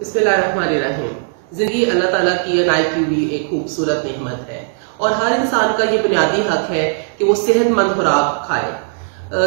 रहीम ज़िंदगी अल्लाह ताला की अनायत की हुई एक खूबसूरत नेमत है। और हर इंसान का ये बुनियादी हक है कि वो सेहतमंद खुराक खाए।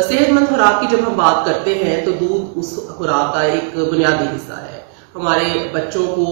सेहतमंद खुराक की जब हम बात करते हैं तो दूध उस खुराक का एक बुनियादी हिस्सा है। हमारे बच्चों को,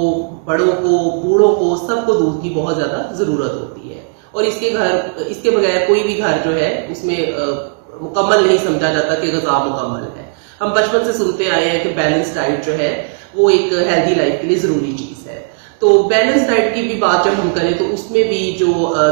बड़ों को, बूढ़ों को सबको दूध की बहुत ज़्यादा ज़रूरत होती है। और इसके घर, इसके बगैर कोई भी घर जो है, उसमें मुकम्मल नहीं समझा जाता कि गजा मुकम्मल है। हम बचपन से सुनते आए हैं कि बैलेंस डाइट जो है वो एक हेल्दी लाइफ के लिए ज़रूरी चीज़ है। तो बैलेंस डाइट की भी बात जब हम करें तो उसमें भी जो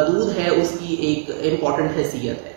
दूध है, उसकी एक इंपॉर्टेंट हैसियत है।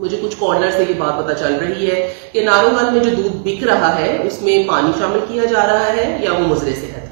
मुझे कुछ कॉर्नर से ये बात पता चल रही है कि नारोवाल में जो दूध बिक रहा है, उसमें पानी शामिल किया जा रहा है या वो मुजरे सेहत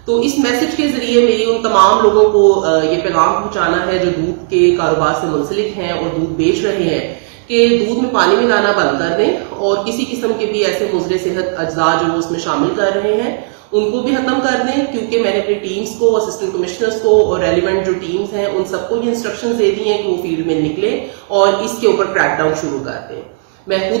तो इस मैसेज के ज़रिए मेरी उन तमाम लोगों को ये पैगाम पहुंचाना है जो दूध के कारोबार से मुंसलिक हैं और दूध बेच रहे हैं कि दूध में पानी मिलाना बंद कर दें और किसी किस्म के भी ऐसे मुजरे सेहत अज्जा जो वो उसमें शामिल कर रहे हैं, उनको भी खत्म कर दें, क्योंकि मैंने अपनी टीम्स को असिस्टेंट कमिश्नर्स को और रेलिवेंट जो टीम्स हैं, उन सबको ये इंस्ट्रक्शन दे दी हैं कि वो फ़ील्ड में निकले और इसके ऊपर क्रैकडाउन शुरू कर दें। मैं खुद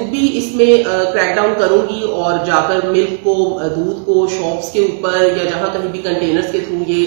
भी इसमें क्रैकडाउन करूँगी और जाकर मिल्क को दूध को शॉप्स के ऊपर या जहाँ कहीं भी कंटेनर्स के थ्रू ये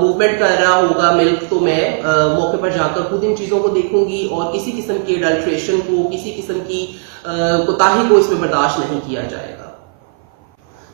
मूवमेंट कर रहा होगा मिल्क तो मैं आ, मौके पर जाकर खुद इन चीज़ों को देखूँगी और किसी किस्म के अडल्ट्रेशन को किसी किस्म की कोताही को इसमें बर्दाश्त नहीं किया जाएगा।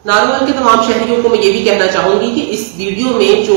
नारोवाल के तमाम शहरियों को मैं ये भी कहना चाहूँगी कि इस वीडियो में जो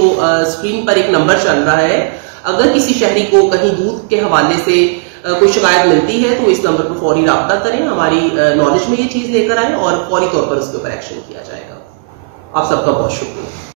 स्क्रीन पर एक नंबर चल रहा है अगर किसी शहरी को कहीं दूध के हवाले से कोई शिकायत मिलती है तो इस नंबर पर फौरी रबता करें। हमारी नॉलेज में ये चीज़ लेकर आए और फौरी तौर पर उसके ऊपर एक्शन किया जाएगा। आप सबका बहुत शुक्रिया।